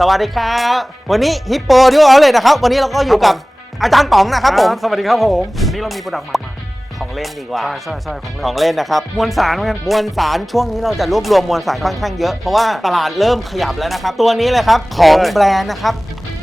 สวัสดีครับ วันนี้ฮิปโปดิวเอาเลยนะครับ วันนี้เราก็อยู่กับอาจารย์ป๋องนะครับผม สวัสดีครับผมวันนี้เรามีโปรดักต์ใหม่มาของเล่นดีกว่า ใช่ใช่ใช่ของเล่น ของเล่นนะครับ มวลสารเหมือนกัน มวลสารช่วงนี้เราจะรวบรวมมวลสารค่อนข้างเยอะ เพราะว่าตลาดเริ่มขยับแล้วนะครับ ตัวนี้เลยครับ ของเลยแบรนด์นะครับ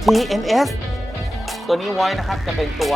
TNS ตัวนี้ไว้นะครับจะเป็นตัว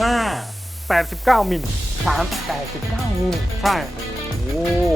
3.5 89มิล389มิลใช่โอ้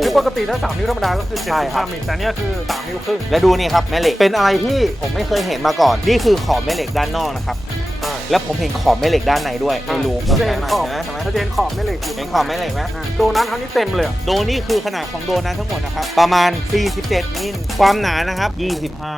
คือปกติถ้า3นิ้วธรรมดาก็คือใช่ครับ 75มิลแต่เนี้ยคือ3นิ้วครึ่งและดูนี่ครับแม่เหล็กเป็นอะไรที่ผมไม่เคยเห็นมาก่อน นี่คือขอบแม่เหล็กด้านนอกนะครับ ใช่แล้วผมเห็นขอบแม่เหล็กด้านในด้วยในรูเราจะเห็นขอบใช่ไหมใช่ไหมเราจะเห็นขอบแม่เหล็กอยู่เห็นขอบแม่เหล็กไหม อ่าโดนัทเขานี่เต็มเลยอะโดนี่คือขนาดของโดนั้นทั้งหมดนะครับ ประมาณ 47 มิลความหนานะครับ 25 อ่า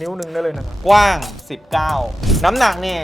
นิ้วหนึ่งได้เลยนะครับ กว้าง 19 น้ำหนักนี่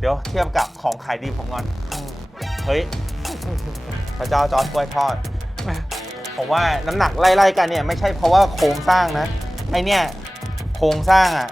เดี๋ยวเทียบกับของขายดีผมก่อน เฮ้ย พระเจ้าจอร์ดกล้วยทอด ผมว่าน้ำหนักไล่ๆกันเนี่ยไม่ใช่เพราะว่าโครงสร้างนะไอเนี่ยโครงสร้างอะ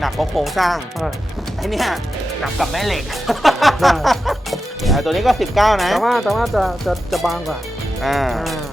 หนักเพราะโครงสร้างใช่ ไอเนี่ยหนักกับแม่เหล็กใช่ อะตัวนี้ก็ 19 นะแต่ว่าแต่ว่าจะจะจะบางกว่าอ่าอ่า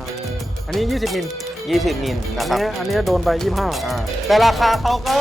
อันนี้ 20 มิล20มิลอันะนครับนี้อันนี้โดนไป 25อ่าแต่ราคาเขาก็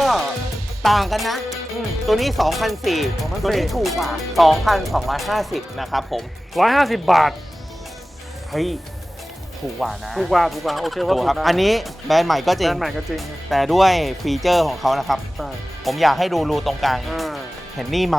ต่างกันนะอืม ตัวนี้ 2,004 2,400ตัวนี้ถูกกว่า 2,250 นะครับผม150บาทเฮ้ย ถูกกว่านะถูกกว่าถูกกว่าโอเคว่าถูกถูกครับได้อันนี้แบรนด์ใหม่ก็จริแบงรนด์ใหม่ก็จริงแต่ด้วยฟีเจอร์ของเขานะครับ ใช่ผมอยากให้ดูรูตรงกลาง อ่าเห็นนี่ไหม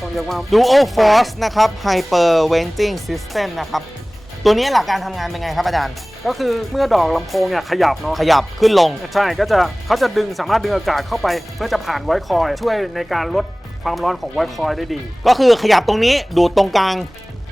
ต้องเรียกว่า Duo Force นะครับ Hyper Venting System นะครับ ตัวนี้หลักการทำงานเป็นไงครับอาจารย์ ก็คือเมื่อดอกลำโพงเนี่ยขยับเนาะขยับขึ้นลง ใช่ก็จะเขาจะดึงสามารถดึงอากาศเข้าไป เพื่อจะผ่านไวคอยช่วยในการลดความร้อนของไวคอยได้ดีก็คือขยับตรงนี้ดูดตรงกลาง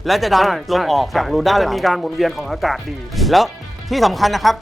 แล้วจะดันใช่ลมออกใช่จากรูด้านหจะลังมีการหมุนเวียนของอากาศดี แล้วที่สำคัญนะครับ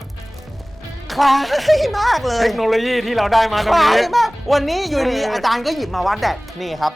คล้ายมากเลย เทคโนโลยีที่เราได้มาตรคงล้ายนี้ มากวันนี้อยู่ดีเอออ อาจารย์ก็หยิบมาวัดแดดนี่ครับ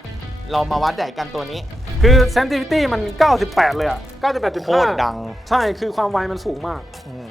เรามาวัดแดดกันตัวนี้ คือ sensitivity มัน 98 เลยอะ 98.5โคตรดัง ใช่ คือความไวมันสูงมากอืม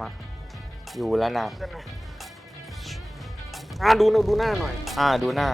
มา อยู่แล้วนะ อ่าดูดูหน้าหน่อย อ่าดูหน้า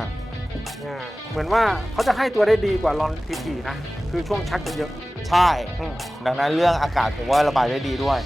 อ่าเหมือนว่าเขาจะให้ตัวได้ดีกว่าลอนทีๆนะ คือช่วงชักจะเยอะ ใช่อืมดังนั้นเรื่องอากาศผมว่าระบายได้ดีด้วย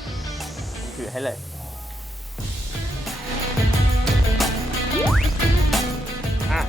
ถือให้เลย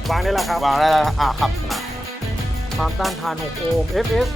วางได้แล้วครับวางได้แล้วอ่าครับมาความต้านทาน 6 โอห์ม FS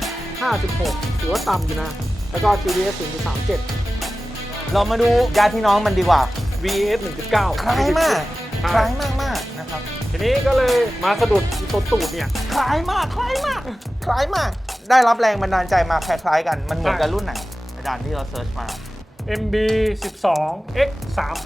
56 ถือว่าต่ำอยู่นะ แล้วก็ TDS 0.37 เรามาดูญาติพี่น้องมันดีกว่า VS 1.9คล้ายมากใช่คล้ายมากมากๆนะครับ ทีนี้ก็เลยมาสะดุดอีตัวตูดเนี่ย คล้ายมากคล้ายมากคล้ายมาก ได้รับแรงบันดาลใจมาคล้ายๆกันมันเหมือนกับรุ่นไหนอาจารย์ที่เราเซิร์ชมา MB 12 X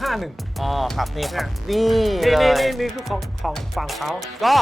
351 อ๋อครับนี่ครับนี่นี่นี่เลนี่ย นี่นี่คือของของฝั่งเขาก็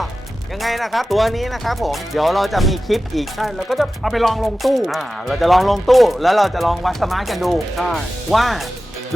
ยังไงนะครับ ตัวนี้นะครับผม เดี๋ยวเราจะมีคลิปอีก ใช่แล้วก็จะเอาไปลองลงตู้อ่า เราจะลองลงตู้ แล้วเราจะลองวัดสมาร์ทกันดู ใช่ว่า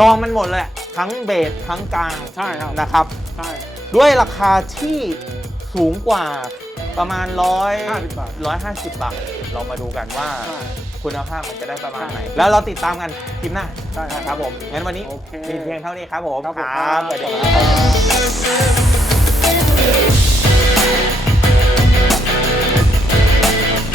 ลองมันหมดเลยทั้งเบสทั้งกลางใช่ครับนะครับ ใช่ ด้วยราคาที่สูงกว่าประมาณร้อย50บาท ร้อยห้าสิบบาท เรามาดูกันว่า ใช่ คุณภาพมันจะได้ประมาณใช่ไหน แล้วเราติดตามกันคลิปหน้าใช่ครับครับผมงั้นวันนี้โอเคมีเพียงเท่านี้ครับผมครับผมครับครับสวัสดีครับ